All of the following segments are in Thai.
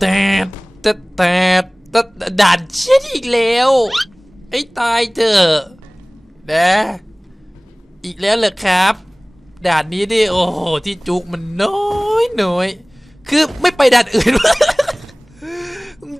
แต่แต่แต่แต่ด่านเชี่ยอีกแล้ว ไอ้ตายเถอะนะ อีกแล้วเหรอครับ ด่านนี้ดิโอ้โหที่จุกมันน้อยน้อยคือไม่ไปด่านอื่น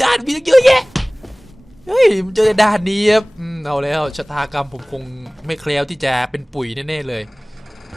ด่านมีเยอะแยะเฮ้ยมันเจอแต่ด่านนี้ครับเอาแล้วชะตากรรมผมคงไม่แคล้วที่จะเป็นปุ๋ยแน่ๆเลย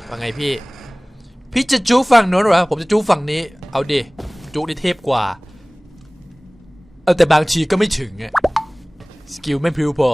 ว่าไงพี่ พี่จะจูฝั่งโน้นหรอผมจะจูฝั่งนี้ เอาดิจูนี่เทพกว่า เอาแต่บางทีก็ไม่ถึงอะสกิลไม่พิวพอ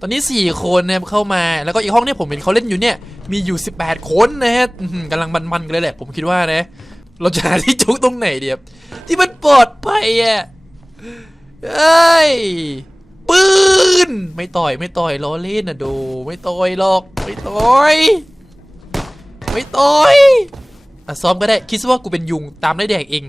ตอนนี้ 4 คนนะครับเข้ามา แล้วก็อีกห้องเนี่ยผมเห็นเขาเล่นอยู่เนี่ย มีอยู่ 18 คนนะฮะกำลังมันๆกันเลยแหละ ผมคิดว่านะ เราจะหาที่จุกตรงไหนเดีครับที่มันปลอดภัยอะเอ้ยปืนไม่ต่อยไม่ต่อยล้อเล่นนะดูไม่ต่อยหรอกไม่ต่อย ไม่ต่อยอะซ้อมก็ได้คิดว่ากูเป็นยุงตามได้แดกเอง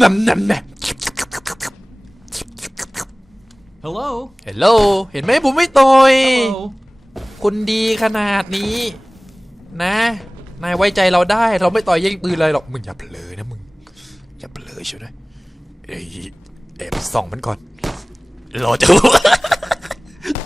นำนำน Hello? ำเฮลโลเห็นไหมผมไม่ต่อย Hello? คนดีขนาดนี้ นะ นายไว้ใจเราได้ เราไม่ต่อยแย่งปืนเลยหรอก มึงอย่าเผลอนะมึง อย่าเผลอเชียวนะเอ้ยแอบส่องมันก่อน รอจะ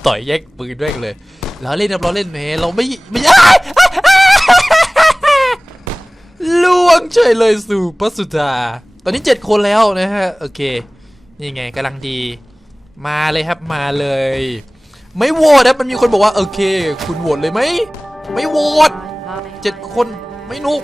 ต่อยแย่งปืนด้วยกันเลยเราเล่นครับเราเล่นแหมเราไม่ไม่อ้ายล่วงเฉยเลยสู่ปัสสุธาตอนนี้เจ็ดคนแล้วนะฮะ โอเค นี่ไงกำลังดี มาเลยครับมาเลย ไม่โหวตนะมันมีคนบอกว่าโอเค คุณโหวตเลยไหมไม่โหวตเจ็ดคนไม่นุก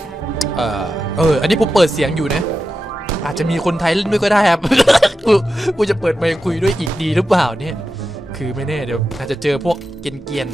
เออเออ อันนี้ผมเปิดเสียงอยู่นะ อาจจะมีคนไทยเล่นด้วยก็ได้ครับกูกูจะเปิดไมค์คุยด้วยอีกดีหรือเปล่าเนี่ย คือไม่แน่เดี๋ยวอาจจะเจอพวกเกรียนเกียน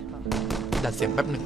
ๆดัดเสียงแป๊บหนึ่ง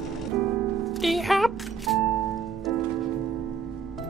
ดีครับ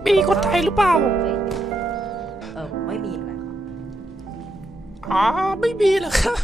มีคนไทยหรือเปล่า เออไม่มีนะครับ อ๋อไม่มีหรอกครับ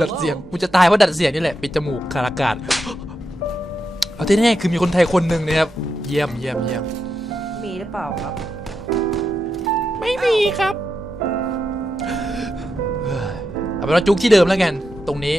ดัดเสียงกูจะตายเพราะดัดเสียงนี่แหละปิดจมูกคารากาศเอาที่แน่คือมีคนไทยคนหนึ่งนะครับเยี่ยมเยี่ยมเยี่ยมมีหรือเปล่าครับ ไม่มีครับเอาเป็นว่าจุกที่เดิมแล้วกันตรงนี้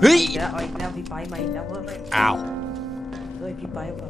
เฮ้ยเดี๋ยวเอาอีกแล้วพี่ไปมาอีกแล้วเว้ยอ้าวเฮ้ยพี่ไปว่ะ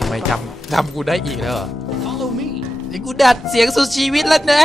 ทำไมจำจำกูได้อีกแล้วเหรอ Follow me. นี่กูดัดเสียงสุดชีวิตแล้วนะ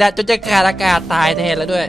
ดัดจนจะขาดอากาศตายแทนแล้วด้วย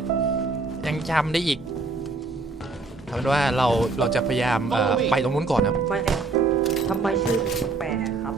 ยังจำได้อีกเอาเป็นว่าเราเราจะพยายามเอ่อไปตรงนู้นก่อนนะครับไม่ทำไมชื่อแปลกครับ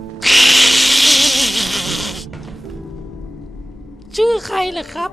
ชื่อใครเหรอครับ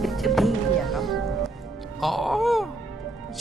เป็นชื่อพี่อะครับอ๋อ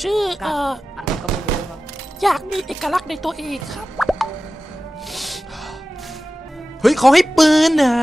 ชื่อเอ่ออันนี้ก็ไม่รู้ครับอยากมีเอกลักษณ์ในตัวเองครับ เฮ้ยเขาให้ปืนนะ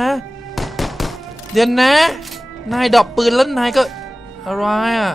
เดี๋ยวนะ นายดรอปปืนแล้วนายก็อะไรอะ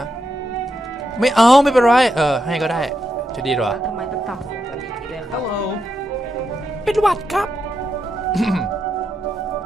ไม่เอาไม่เป็นไร เออ ให้ก็ได้ จะดีหรอแล้วทำไมต้องทำของแบบนี้ด้วยครับ Hello? เป็นหวัดครับ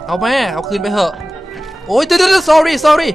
เอาแม่เอาคืนไปเถอะ โอ้ยเดี๋ยวเดี๋ยว sorry sorry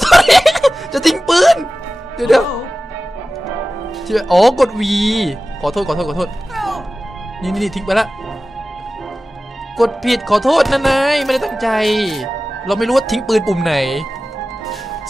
sorry จะทิ้งปืน เดี๋ยวเดี๋ยว Hello? ที่อ๋อกด V ขอโทษขอโทษขอโทษนี่นี่นี่ทิ้งไปละ กดผิดขอโทษนะนายไม่ได้ตั้งใจ เราไม่รู้ว่าทิ้งปืนปุ่มไหน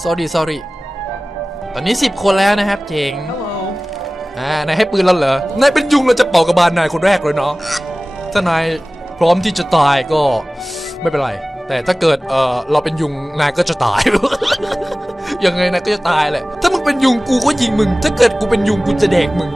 sorry sorry ตอนนี้ 10 คนแล้วนะครับ เจ๋ง Hello? อ่านายให้ปืนแล้วเหรอนายเป็นยุงเราจะเป่ากระบาลนายคนแรกเลยเนาะถ้านายพร้อมที่จะตายก็ไม่เป็นไร แต่ถ้าเกิดเออเราเป็นยุงนายก็จะตาย ยังไงนายก็จะตายแหละถ้ามึงเป็นยุงกูก็ยิงมึง ถ้าเกิดกูเป็นยุงกูจะแดกมึง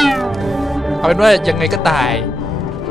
เอาเป็นว่ายังไงก็ตาย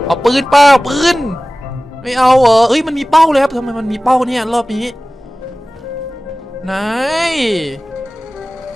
เอาปืนเป้าปืน ไม่เอาเหรอเอ้ยมันมีเป้าเลยครับทำไมมันมีเป้าเนี่ยรอบนี้นาย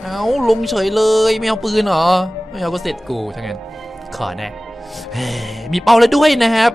เอาลงเฉยเลยไม่เอาปืนเหรอไม่เอาก็เสร็จกูทั้งนั้นขอแน่มีเป้าแล้วด้วยนะครับ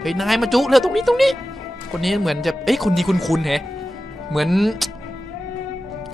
เฮ้ยนายมาจุเลยตรงนี้ตรงนี้ คนนี้เหมือนจะเอ้ยคนนี้คุ้นๆแฮะเหมือน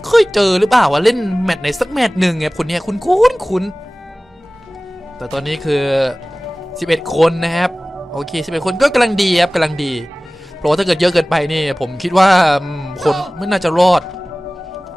เคยเจอหรือเปล่าวะเล่นแมตช์ไหนสักแมตช์หนึ่งไงคนนี้คุ้นคุ้นคุ้นแต่ตอนนี้คือ 11 คนนะครับ โอเค11คนก็กำลังดีครับกำลังดี เพราะว่าถ้าเกิดเยอะเกินไปนี่ ผมคิดว่าคนไม่น่าจะรอด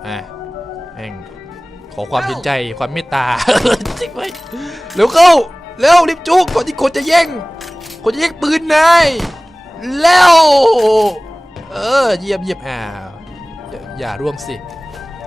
อะแม่งขอความเห็นใจความเมตตาจริงไหมเร็วเข้าเร็วรีบจุกก่อนที่คนจะแย่ง คนจะแย่งปืนนายแล้วเออเยี่ยมเยี่ยมอ่าอย่าอย่าร่วงสิ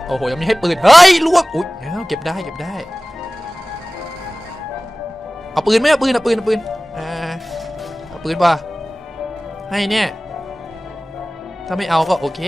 โอ้โหยังไม่ให้ปืนเฮ้ยร่วงอุ๊ยเอาเก็บได้เก็บได้ เอาปืนไหมเอาปืนเอาปืนเอาปืน ปืนป่ะ ให้เนี่ย ถ้าไม่เอาก็โอเค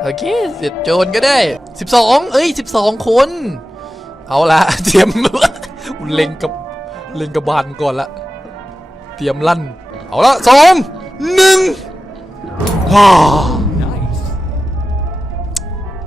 โอเค เสร็จโจรก็ได้ 12 เอ้ย 12 คน เอาละเตรียมเล็งกับเล็งกับบานก่อนละเตรียมลั่น เอาละสองหนึ่งฮ่า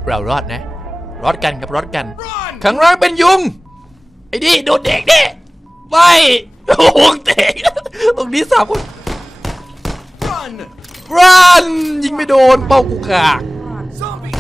เรารอดนะ รอดกันกับรอดกันข้างล่างเป็นยุง ไอ้ดิโดนเด็กดิไม่ โอ้โหเตะตรงนี้สามคน Run! รันยิงไม่โดนเป้ากูขาก Zombies!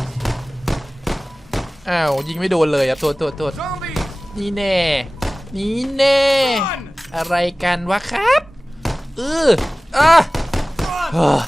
อ้าวยิงไม่โดนเลยอะตัวตัวตัว Zombies! นี่แน่ นี่แน่ Run! อะไรกันวะครับเอออะ Run! เฮ้อ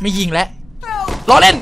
ไม่ยิงแล้ว Help! ล้อเล่น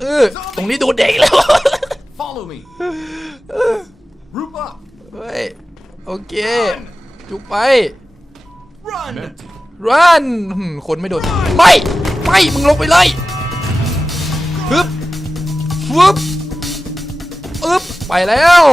เออ ตรงนี้โดนเด็กแล้ว Follow me. Group up. เฮ้ย โอเค จุกไป Run! รันคนไม่โดน ไม่ ไม่ มึงลงไปเลยฮึบฟึบอึบไปแล้ว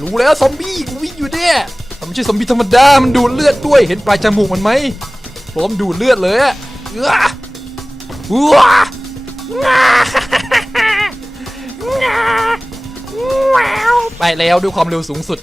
รู้แล้วซอมบี้กูวิ่งอยู่เนี่ยมันไม่ใช่ซอมบี้ธรรมดา มันดูดเลือดด้วย เห็นปลายจมูกมันไหมพร้อมดูดเลือดเลยอะเอื้อว้าไปแล้วด้วยความเร็วสูงสุด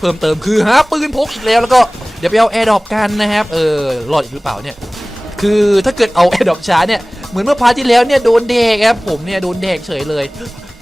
เพิ่มเติมคือหาปืนพกอีกแล้วแล้วก็เดี๋ยวไปเอาแอร์ดรอปกันนะครับเออรอดอีกหรือเปล่าเนี่ยคือถ้าเกิดเอาแอร์ดรอปช้าเนี่ยเหมือนเมื่อพาร์ทที่แล้วเนี่ยโดนเด็กครับผมเนี่ยโดนเด็กเฉยเลย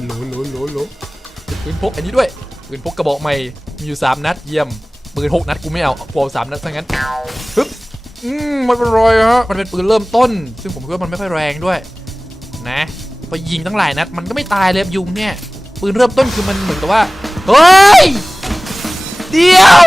โหลโหลโหลโหลปืนพกอันนี้ด้วยปืนพกกระบอกใหม่มีอยู่ 3 นัดเยี่ยมปืนหกนัดกูไม่เอากูเอาสามนัดซะงั้นฮึบอืมมันเป็นรอยฮะมันเป็นปืนเริ่มต้น ซึ่งผมคิดว่ามันไม่ค่อยแรงด้วย นะพอยิงตั้งหลายนัดมันก็ไม่ตายเลยครับยุงเนี่ยปืนเริ่มต้นคือมันเหมือนกับว่าเฮ้ย เดี๋ยว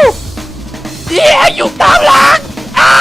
เดี๋ยวอยู่ตามหลังอ้า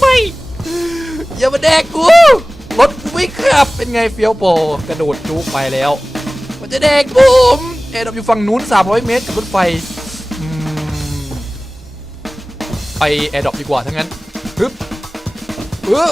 ไม่อย่ามาแดกกูรถกูไม่ขับเป็นไงเฟี้ยวโปกระโดดจุกไปแล้ว มันจะแดกผมแอร์ดรอปอยู่ฝั่งนู้น 300 เมตรกับรถไฟไปแอร์ดรอปดีกว่าทั้งนั้นฮึบเออ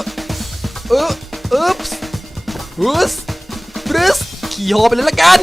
เอออึ๊บฮึสบรึสขี่ฮอไปเลยละกัน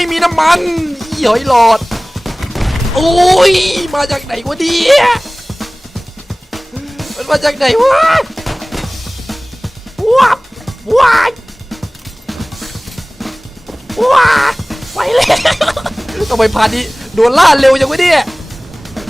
ไม่มีน้ำมันยี่หอยหลอดโอ้ยมาจากไหนวะเนี่ยมันมาจากไหนวะวับว้ายว้าไปแล้วทำไมพานี้โดนล่าเร็วจังวะเนี่ย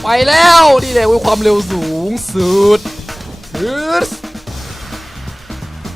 ไปแล้วนี่แหละความเร็วสูงสุดฮึด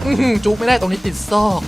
อื้อหือจุกไม่ได้ตรงนี้ติดซอก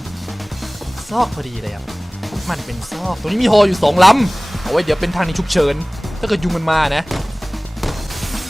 ซอกพอดีเลยครับ มันเป็นซอกตรงนี้มีฮออยู่สองลำเอาไว้เดี๋ยวเป็นทางในฉุกเฉิน ถ้าเกิดยุงมันมานะ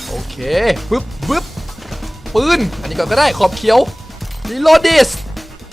โอเคปึ๊บปึ๊บปืน อันนี้ก่อนก็ได้ขอบเขียวรีโลดิส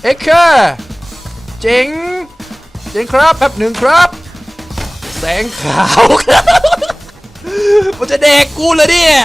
เอ็กเคอร์เจ๋งเจ๋งครับแป๊บหนึ่งครับ แสงขาวมันจะแดกกูเลยเนี่ย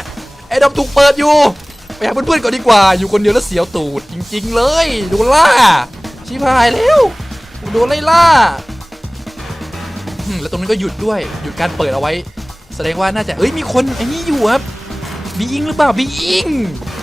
ไอ้ดอมถูกเปิดอยู่ ไปหาเพื่อนๆก่อนดีกว่า อยู่คนเดียวแล้วเสียวตูดจริง ๆ เลยโดนล่าชิบหายแล้วโดนไล่ล่า แล้วตรงนั้นก็หยุดด้วยหยุดการเปิดเอาไว้ แสดงว่าน่าจะเอ้ยมีคนไอ้นี่อยู่ครับบีอิงหรือเปล่าบีอิง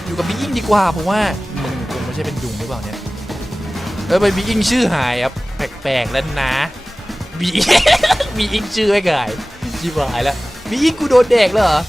อยู่กับบีอิงดีกว่าผมว่ามึงคงไม่ใช่เป็นยุงหรือเปล่าเนี่ยเออไปบีอิงชื่อหายครับแปลกๆแล้วนะบีบีอิงชื่อไม่ไก่ชิบหายแล้วบีอิงกูโดนแดกแล้วเหรอ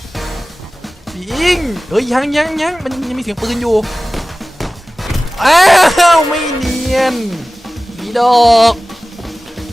บีอิงเฮ้ยยังยังยังมันยังมีเสียงปืนอยู่อ้าวไม่เนียนมีดอก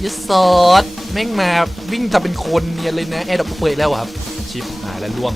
ยสอด แม่งมาวิ่งทำเป็นคนเนียนเลยนะแอร์ดอกเปิดแล้วครับ ชิปหายแล้วล่วง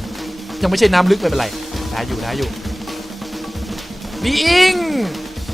ยังไม่ใช่น้ำลึกไม่เป็นไรได้อยู่ได้อยู่บีอิง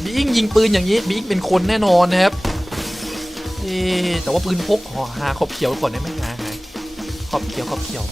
บีอิงยิงปืนอย่างนี้บีอิงเป็นคนแน่นอนนะครับเอ๊ะแต่ว่าปืนพกขอหาขอบเขียวก่อนได้ไหมหาหาขอบเขียวขอบเขียว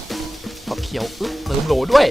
ขอบเขียวอึ๊บเติมโหลด้วย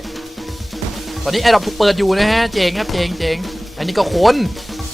ตอนนี้แอร์ดอกถูกเปิดอยู่นะฮะเจงครับเจงเจงอันนี้ก็คน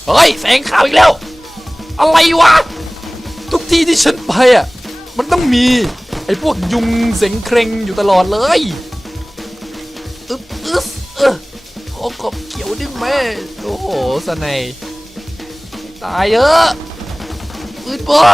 เฮ้ยแสงขาวอีกแล้ว อะไรวะทุกที่ที่ฉันไปอะ ต้องมี ไอ้พวกยุงเสงเครงอยู่ตลอดเลยอึ๊บอึ๊สเออขอขอบเขียวได้ไหมโอ้โหสนยตายเยอะอึดบอก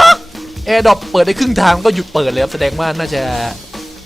แอร์ดอปเปิดได้ครึ่งทางก็หยุดเปิดเลยครับแสดงว่าน่าจะ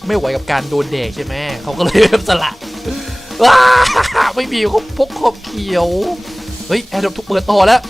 ไม่ไหวกับการโดนแดกใช่ไหมเขาก็เลยสละว้าไม่มีเขาพกขอบเขียว เฮ้ยแอร์ดรอปถูกเปิดต่อแล้ว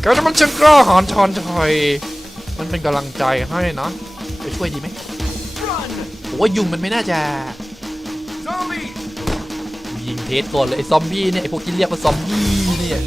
แกจะมันช่างกล้าหาญชอนชัยมันเป็นกำลังใจให้นะ ไปช่วยดีไหม Run! ผมว่ายุงมันไม่น่าจะยิงเทสก่อนเลยไอ้ซอมบี้เนี่ยไอ้พวกที่เรียกว่าซอมบี้เนี่ย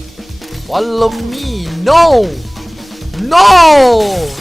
follow me no no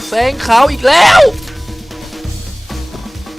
แสงขาวอีกแล้ว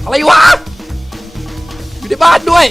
อะไรวะ อยู่ในบ้านด้วย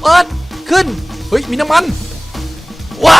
เปิด ขึ้น เฮ้ย มีน้ำมัน ว้า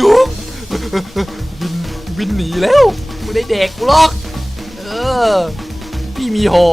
ยุงบินบินหนีแล้ว ไม่ได้เด็กกูหรอก เออ พี่มีฮอ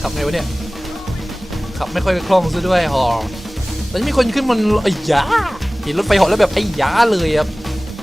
ขับไงวะเนี่ย ขับไม่ค่อยคล่องซะด้วยฮอแต่มีคนขึ้นมันไอ้ยาเห็นรถไฟหาะแล้วแบบไอ้ยาเลยครับ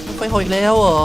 รถไฟหาะอีกแล้วเหรอ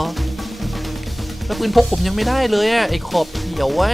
แล้วปืนพกผมยังไม่ได้เลยอะไอ้ขอบเขียวว่ะ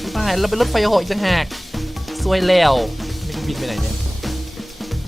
ที่บ้านเราเป็นรถไฟหาะอีกต่างหากซวยแล้วนี่กูบินไปไหนเนี่ย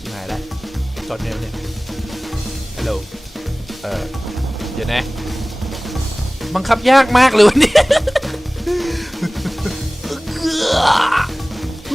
ชิบหายแล้วจอดเนวเนี่ยฮัลโหลเออเดี๋ยวนะ บังคับยากมากเลยวันนี้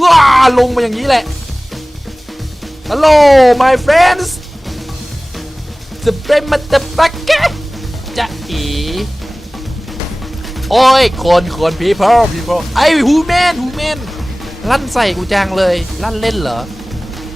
ว้าลงมาอย่างนี้แหละ ฮัลโหล my friends จะเป็นมาตะปักกจะอี โอ้ย คนคน people people ไอ้ฮูแมนฮูแมนลั่นใส่กูจังเลย ลั่นเล่นเหรอ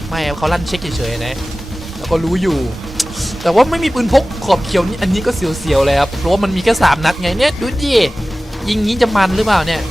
ไม่เขาลั่นเช็คเฉยๆนะ แล้วก็รู้อยู่ แต่ว่าไม่มีปืนพกขอบเขียวนี่อันนี้ก็เสียวๆเลยครับเพราะว่ามันมีแค่สามนัดไงเนี่ยดูดิยิงงี้จะมันหรือเปล่าเนี่ย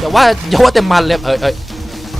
แต่ว่าอย่าว่าแต่มันเลยเอ้ยเอ้ย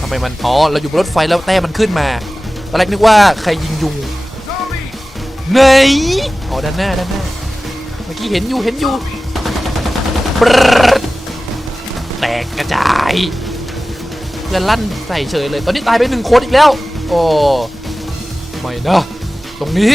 ทำไมมันอ๋อเราอยู่บนรถไฟแล้วแต้มันขึ้นมาตอนแรกนึกว่าใครยิงยุงไหนอ๋อด้านหน้าด้านหน้าเมื่อกี้เห็นอยู่เห็นอยู่แตกกระจายเพื่อนลั่นใส่เฉยเลย ตอนนี้ตายไปหนึ่งคนอีกแล้ว โอ้ไม่นะตรงนี้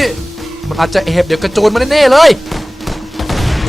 มันอาจจะแอบเดี๋ยวกระโจนมาแน่ๆเลย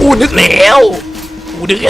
กูนึกแล้วกูนึก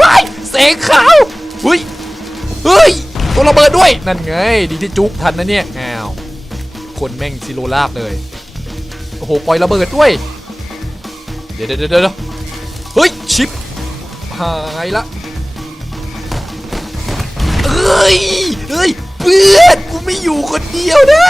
ว้ายเสงขาวเฮ้ยเฮ้ยตัวระเบิดด้วยนั่นไง ดีที่จุกทันนะเนี่ยอ้าวคนแม่งซิโรลาบเลยโอ้โหปล่อยระเบิดด้วย เดี๋ยวเดี๋ยวเดี๋ยวเฮ้ยชิปหายละเอ้ยเฮ้ยเพื่อนกูไม่อยู่คนเดียวนะ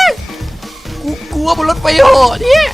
กูกลัวบนรถไฟเหาะเนี่ย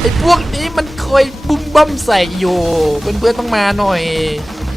ไอ้พวกนี้มันคอยบุ้มบั้มใส่อยู่เพื่อนๆต้องมาหน่อย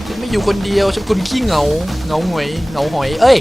ฉันไม่อยู่คนเดียวฉันคนขี้เหงาเหงาหงอยเหงาหอย เอ้ย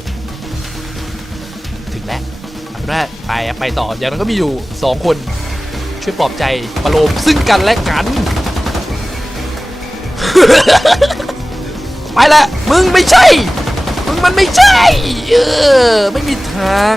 ถึงแล้วเอาเป็นว่าไปไปต่ออย่างนั้นก็มีอยู่2คนช่วยปลอบใจประโลมซึ่งกันและกัน ไปละมึงไม่ใช่ มึงมันไม่ใช่ เออ ไม่มีทาง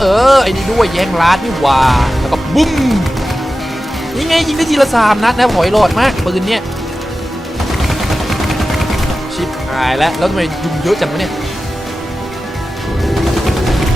เออไอ้นี่ด้วยแย่งร้านนี่หว่าแล้วก็บุ้มนี่ไงยิงได้ทีละสามนัดนะหอยหลอดมากปืนเนี่ยชิบหายแล้วแล้วทำไมยุงเยอะจังวะเนี่ย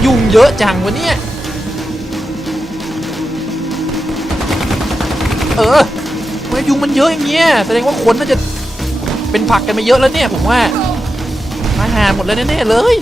ยุงเยอะจังวะเนี่ยเออทำไมยุงมันเยอะอย่างเงี้ยแสดงว่าคนน่าจะเป็นผักกันมาเยอะแล้วเนี่ยผมว่ามาหาหมดแล้วแน่ๆเลย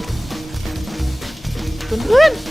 เพื่อนๆ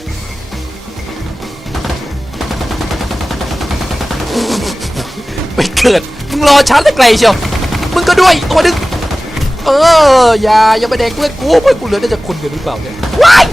เกิดมึงรอช้าแต่ไกลเชียวมึงก็ด้วยตัวดึงเอออย่าอย่าไปแดกเพื่อนกูเพื่อนกูเหลือได้จากคนเดียวหรือเปล่าเนี่ยว้าย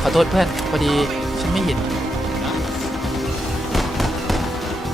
ขอโทษเพื่อนพอดีฉันไม่เห็น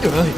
เอ้ย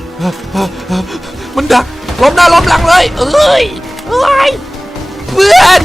มันดักล้มหน้าล้มหลังเลยเอ้ยเอ้ยเพื่อน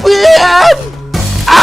เพื่อนอา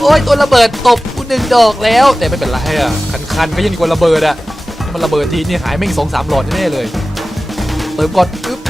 โอ้ยตัวระเบิดตบ หนึ่งดอกแล้ว แต่ไม่เป็นไรอะ คันๆก็ยังดีกว่าระเบิดอะ มันระเบิดทีนี่หายแม่งสองสามหลอดแน่เลย เติมก่อนอึ๊บ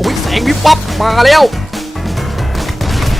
อุ้ยแสงวิบวับมาแล้ว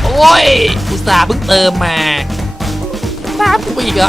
โอ้ยอุตส่าห์เพิ่งเติมมาตามกูอีกเหรอ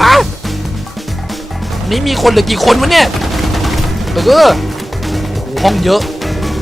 นี่มีคนเหลือกี่คนวะเนี่ยเออหห้องเยอะ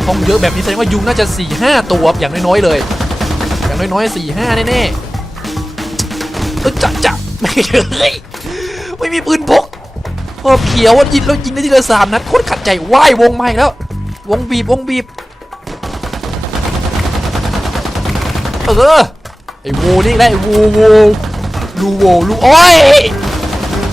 ห้องเยอะแบบนี้แสดงว่ายุงน่าจะ4ี่ห้าตัวอย่างน้อยๆเลย อย่างน้อยๆสี่ห้าแน่ๆเออจะจะ ไม่เฮ้ยไม่มีปืนพกพอเขียวว่ายิงแล้วยิงได้ทีละสามนัดโคตรขัดใจว้าย วงใหม่แล้ว วงบีบวงบีบ เออไอ้โวนี่แหละไอ้วโวลูโวลูโอ้ย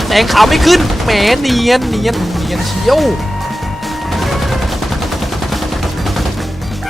แสงขาวไม่ขึ้นแหมเนียนเนียนเนียนเชียว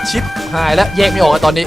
ชิปหายแล้วแยกไม่ออกอะตอนนี้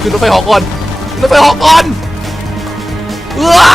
ขึ้นรถไฟหอก่อนรถไฟหอก่อน ว้า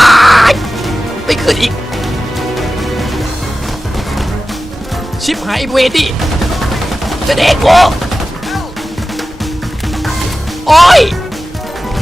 ไม่ขึ้นอีก ชิปหายเวดิจะเด็กกูโอ้ย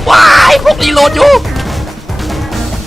ว้ายพวกรีโหลดอยู่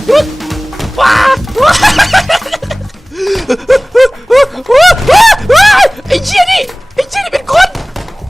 หยุดว้าว้าไอ้เชี่ยนี่ไอ้เชี่ยนี่เป็นคน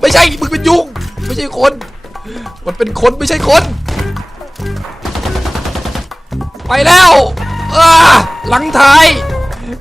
ไม่ใช่มึงเป็นยุง ไม่ใช่คน มันเป็นคนไม่ใช่คน หลังท้าย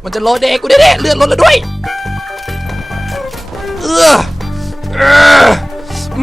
มันจะรอเด็กกูแน่ๆเลือดลดแล้วด้วย เออเออ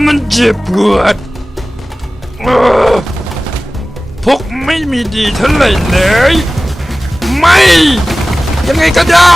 มันเจ็บปวดเออพวกไม่มีดีเท่าไหร่เลย ไม่ ยังไงก็ได้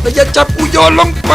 แต่อย่าจับกูโยนลงไป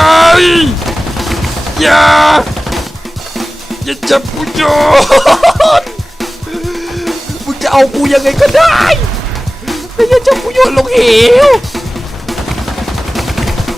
อย่า อย่าจับกูโยน มึงจะเอากูยังไงก็ได้ แต่อย่าจับกูโยนลงเหว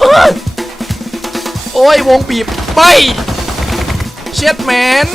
เอ้ยโอ้ยวงบีบไปเช็ดแมน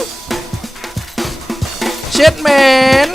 เช็ดแมน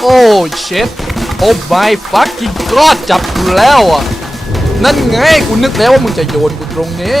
โอ้เช็ดโอ้ my fucking god จับกูแล้วอะนั่นไงกูนึกแล้วว่ามึงจะโยนกูตรงนี้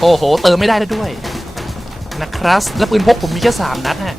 โอ้โห เติมไม่ได้แล้วด้วย นะครับ แล้วปืนพกผมมีแค่3นัดฮะ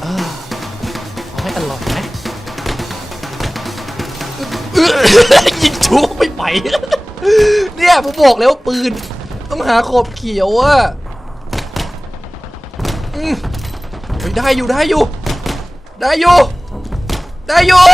เอาให้อร่อยนะเอื้อยิงชูไม่ไป เนี่ยผมบอกแล้วปืน ต้องหาขอบเขียวอะอืมเฮ้ยได้อยู่ได้อยู่ ได้อยู่ ได้อยู่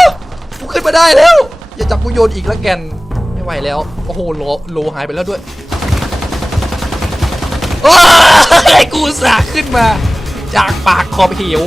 กูขึ้นมาได้แล้ว อย่าจับกูโยนอีกแล้วแกนไม่ไหวแล้ว โอ้โหโลโลหายไปแล้วด้วยโอ้ ยกูสาขึ้นมา จากปากขอบเหว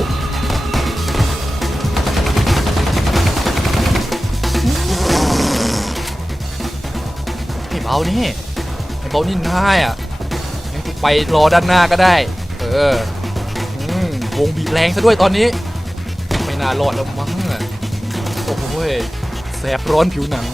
ไอ้เบานี่ไอ้เบานี่น่ายอะงั้นกูไปรอด้านหน้าก็ได้ เอออืมวงบีบแรงซะด้วยตอนนี้ ไม่น่ารอดแล้วมั้งอะโอ้โหยแสบร้อนผิวหนัง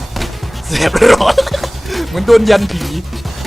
แสบร้อน เหมือนโดนยันผี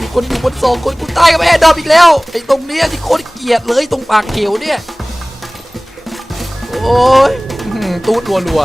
มีคนอยู่บนสองคนกูตายกับแอร์ดอปอีกแล้วไอ้ตรงเนี้ยที่โคตรเกลียดเลยตรงปากเขียวเนี่ยโอ้ยอื้ตูดรัว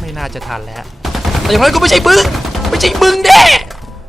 ไม่น่าจะทันแล้วแต่อย่างน้อยก็ไม่ใช่บึ้งไม่ใช่บึ้งแน่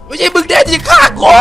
ไม่ใช่บึ้งแน่ที่จะฆ่ากู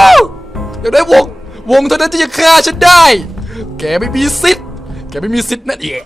อย่างได้วงวงเท่านั้นที่จะฆ่าฉันได้ แกไม่มีสิทธิ์แกไม่มีสิทธิ์นั่นเอง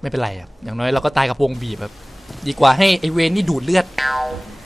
ไม่เป็นไรครับอย่างน้อยเราก็ตายกับวงบีบครับดีกว่าให้ไอเวนนี่ดูดเลือด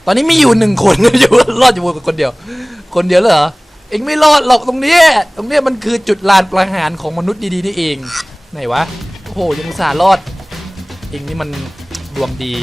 ตอนนี้มีอยู่หนึ่งคนอยู่รอดอยู่คนเดียว คนเดียวเหรอเองไม่รอดหรอกตรงนี้ ตรงนี้มันคือจุดลานประหารของมนุษย์ดีๆนี่เอง ไหนวะ โอ้โหยังสารอด เองนี่มันดวงดี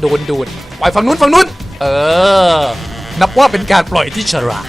โดนดูด ปล่อยฝั่งนู้นฝั่งนู้น เออ นับว่าเป็นการปล่อยที่ฉลาด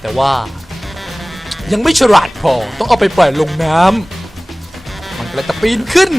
แต่ว่า ยังไม่ฉลาดพอ ต้องเอาไปปล่อยลงน้ำ มันกำลังจะปีนขึ้น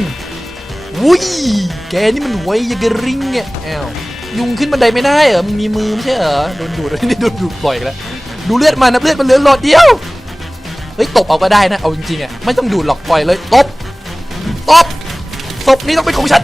วุ้ย แกนี่มันไวอยังกระริงเนี่ยแอว ยุงขึ้นบันไดไม่ได้เหรอมึงมีมือไม่ใช่เหรอโดนดูดนี่โดนดูดปล่อยกันแล้วดูเลือดมันนะเลือดมันเหลือหลอดเดียวเฮ้ยตบเอาก็ได้นะเอาจริงๆอะไม่ต้องดูดหรอกปล่อยเลยตบตบศพนี้ต้องเป็นของฉัน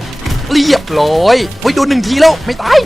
เรียบร้อยเฮ้ยโดนหนึ่งทีแล้วไม่ตาย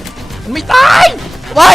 มันไม่ตายไว้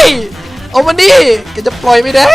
เอามานี่แกจะปล่อยไม่ได้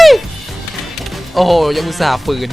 โอ้โหยังอุตส่าห์ฝืน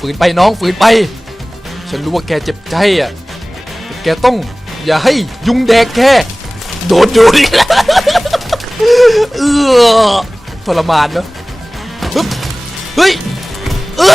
ฝืนไปน้องฝืนไป ฉันรู้ว่าแกเจ็บใจอะแต่แกต้องอย่าให้ยุงแดกแค่ โดนดูดิแล้วเออทรมานเนอะเฮ้ยเออ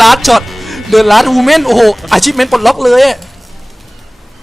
ลาดช็อตเดินลาดวูแมนโอ้โหอาชีพเมนปลดล็อกเลย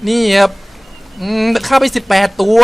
นี่ครับอืมฆ่าไป 18 ตัว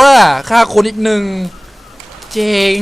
ฆ่าคนอีกหนึ่ง เจ๋ง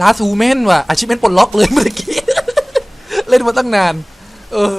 ลาซูเมนว่ะอาชีพเมนปลดล็อกเลยเมื่อกี้ เล่นมาตั้งนาน เออ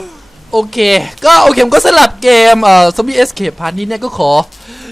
โอเค ก็โอเคผมก็สลับเกมเอ่อซอมบี้เอสเคปพาร์ทนี้เนี่ยก็ขอ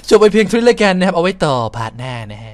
จบไปเพียงเท่านี้แล้วกันนะครับ เอาไว้ต่อพาร์ทหน้านะฮะ